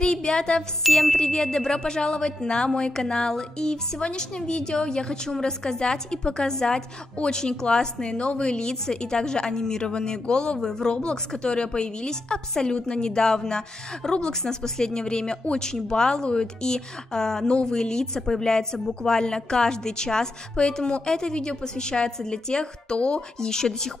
Ребята, всем привет! Добро пожаловать на мой канал! И в сегодняшнем видео я хочу вам рассказать и показать очень классные новые лица и также анимированные головы в Roblox, которые появились абсолютно недавно. Roblox нас в последнее время очень балует и э, новые лица появляются буквально каждый час, поэтому это видео посвящается для тех, кто еще до сих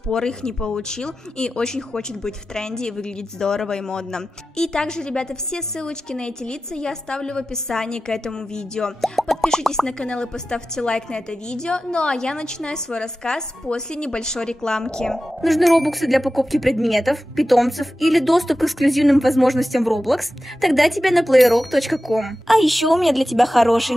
пор их не получил и очень хочет быть в тренде и выглядеть здорово и модно. И также, ребята, все ссылки Ссылочки на эти лица я оставлю в описании к этому видео. Подпишитесь на канал и поставьте лайк на это видео, ну а я начинаю свой рассказ после небольшой рекламки. Нужны робоксы для покупки предметов, питомцев или доступ к эксклюзивным возможностям в Roblox? Тогда тебе на playrock.com. А еще у меня для тебя хорошие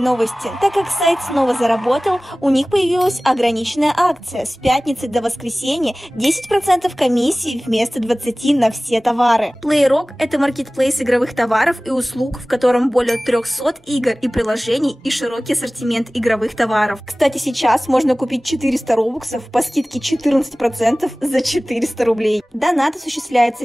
новости. Так как сайт снова заработал, у них появилась ограниченная акция. С пятницы до воскресенья 10% комиссии вместо 20 на все товары. Playrock – это маркетплейс игровых товаров и услуг, в котором более 300 игр и приложений и широкий ассортимент игровых товаров. Кстати, сейчас можно купить 400 робоксов по скидке 14% за 400 рублей. Донат осуществляется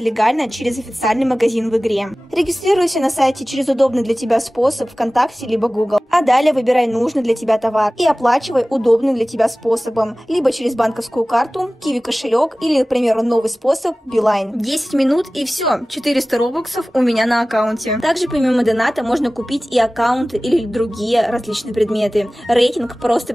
легально через официальный магазин в игре. Регистрируйся на сайте через удобный для тебя способ ВКонтакте либо Google, а далее выбирай нужный для тебя товар и оплачивай удобным для тебя способом, либо через банковскую карту, Kiwi кошелек или, например, новый способ Билайн. 10 минут и все, 400 робоксов у меня на аккаунте. Также помимо доната можно купить и аккаунты или другие различные предметы. Рейтинг просто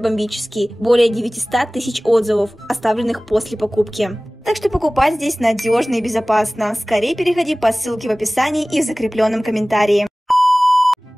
бомбический. Более 900 тысяч отзывов, оставленных после покупки. Так что покупать здесь надежно и безопасно. Скорее переходи по ссылке в описании и в закрепленном комментарии.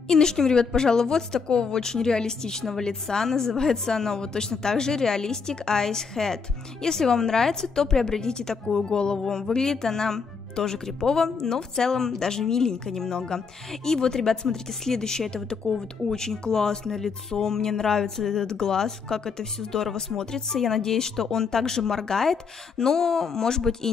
И начнем, ребят, пожалуй, вот с такого очень реалистичного лица. Называется оно вот точно так же Realistic Eyes Head. Если вам нравится, то приобретите такую голову. Выглядит она тоже крипово, но в целом даже миленько немного. И вот, ребят, смотрите, следующее, это вот такое вот очень классное лицо, мне нравится этот глаз, как это все здорово смотрится, я надеюсь, что он также моргает, но, может быть, и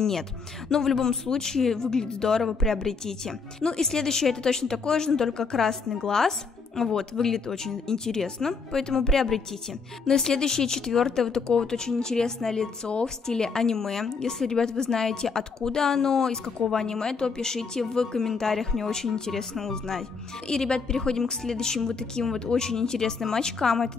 нет. Но в любом случае, выглядит здорово, приобретите. Ну и следующее, это точно такое же, но только красный глаз, вот, выглядит очень интересно, поэтому приобретите. Ну и следующее, четвертое, вот такое вот очень интересное лицо в стиле аниме. Если, ребят, вы знаете, откуда оно, из какого аниме, то пишите в комментариях, мне очень интересно узнать. И, ребят, переходим к следующим вот таким вот очень интересным очкам. Это,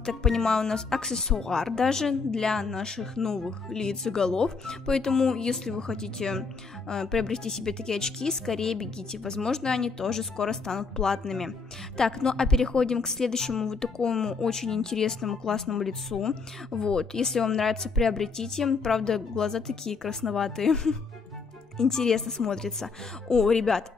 так понимаю, у нас аксессуар даже для наших новых лиц и голов. Поэтому, если вы хотите э, приобрести себе такие очки, скорее бегите. Возможно, они тоже скоро станут платными. Так, ну а переходим переходим к следующему вот такому очень интересному классному лицу. Вот, если вам нравится, приобретите. Правда, глаза такие красноватые. интересно смотрится. О, ребят,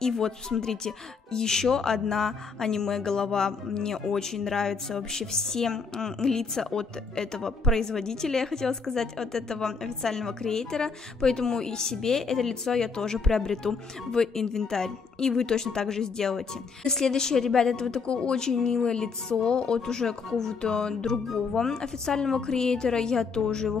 и вот, смотрите, еще одна аниме-голова. Мне очень нравится вообще все лица от этого производителя, я хотела сказать, от этого официального креатора, поэтому и себе это лицо я тоже приобрету в инвентарь. И вы точно так же сделаете. Следующее, ребят, это вот такое очень милое лицо от уже какого-то другого официального креатора. Я тоже его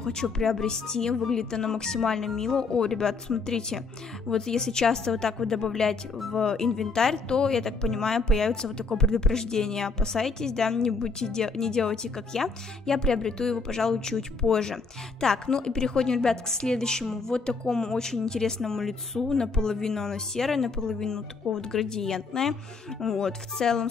хочу приобрести. Выглядит оно максимально мило. О, ребят, смотрите, вот если часто вот так вот добавлять в инвентарь, то, я так понимаю, появится вот такое предупреждение. Опасайтесь, да, не будьте, де не делайте как я, я приобрету его, пожалуй, чуть позже. Так, ну и переходим, ребят, к следующему, вот такому очень интересному лицу, наполовину оно серое, наполовину такое вот градиентное, вот, в целом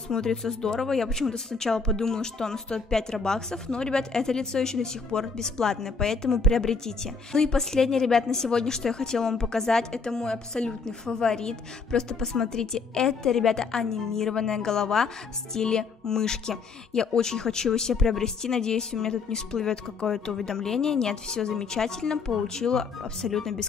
смотрится здорово, я почему-то сначала подумала, что оно стоит 5 робаксов, но, ребят, это лицо еще до сих пор бесплатное, поэтому приобретите. Ну и последнее, ребят, на сегодня, что я хотела вам показать, это мой абсолютный фаворит. Просто посмотрите, это, ребята, анимированная голова в стиле мышки. Я очень хочу его себе приобрести, надеюсь, у меня тут не всплывет какое-то уведомление. Нет, все замечательно, получила абсолютно без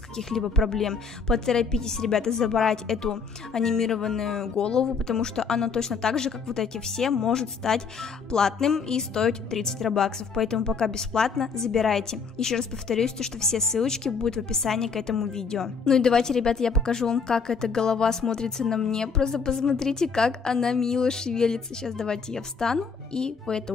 каких-либо проблем. Поторопитесь, ребята, забрать эту анимированную голову, потому что она точно так же, как вот эти все, может стать платным и стоить 30 робаксов. Поэтому пока бесплатно, забирайте. Еще раз повторюсь, то, что все ссылочки будут в описании к этому видео. Ну и давайте, ребята, я покажу вам, как эта голова смотрится на мне. Просто посмотрите, как она мило шевелится. Сейчас давайте я встану, и вы это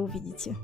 увидите.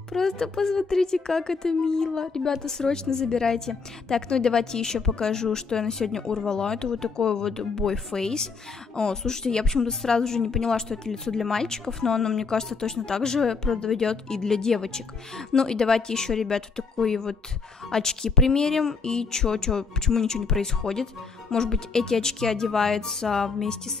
Просто посмотрите, как это мило. Ребята, срочно забирайте. Так, ну давайте еще покажу, что я на сегодня урвала. Это вот такой вот бойфейс. О, слушайте, я почему-то сразу же не поняла, что это лицо для мальчиков, но оно, мне кажется, точно так же подойдет и для девочек. Ну и давайте еще, ребят, вот такие вот очки примерим. И чё, чё, почему ничего не происходит? Может быть, эти очки одеваются вместе с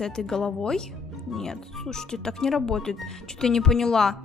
этой головой? Нет, слушайте, так не работает. Что-то я не поняла.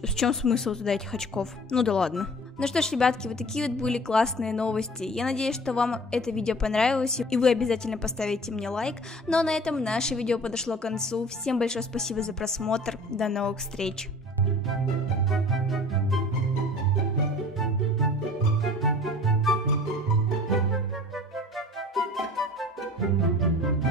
В чем смысл тогда этих очков? Ну да ладно. Ну что ж, ребятки, вот такие вот были классные новости. Я надеюсь, что вам это видео понравилось, и вы обязательно поставите мне лайк. Ну а на этом наше видео подошло к концу. Всем большое спасибо за просмотр. До новых встреч. thank you